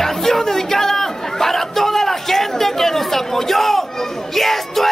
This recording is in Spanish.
canción dedicada para toda la gente que nos apoyó. Y esto.